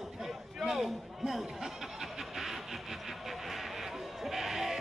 work, man, work. hey!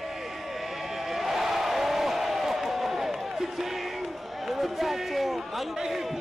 Ka-ching! Ka-ching! Now you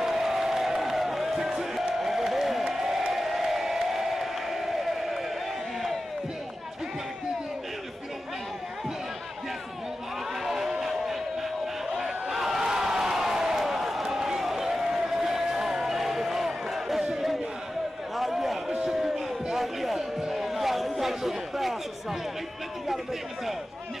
it fast or something. You gotta make it fast. Now,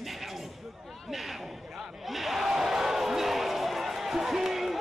now, now, now, now. Cha-ching,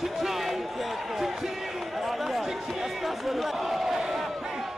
cha-ching, cha-ching, Not yet. cha-ching. That's, that's what it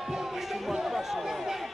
Paul, wait, Too no, much Paul, pressure wait, there. wait.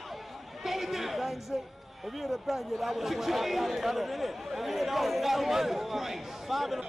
Throw it If he down. bangs it, if he would have banged it, I would have went Cha-ching. out. That would have been it. If he would have banged it, that would have been it. Christ. Five in a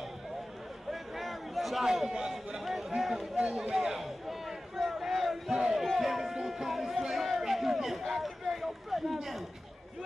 shot. He going all the way out.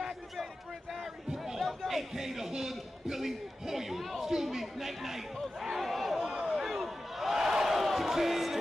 Activated Prince Harry. Paul, AK the Hood, Billy Hoyle. Excuse me, night night. Cha-ching.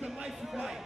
The life of life.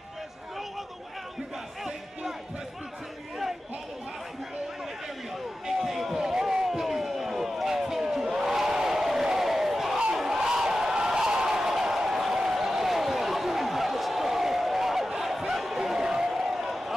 No other way out. We got St. Luke Presbyterian, Harlem Hospital all in the area. AK Paul, Billy Hoyle. I told you.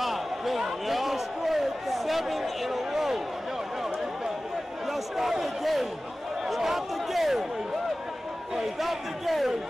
Ah, damn, yo. Seven in a row. Yo, stop the game. Stop the game. Stop the game.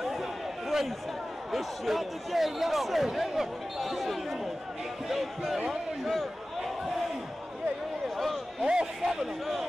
Crazy. This shit Stop the game, yes, sir. This shit is. All seven of them.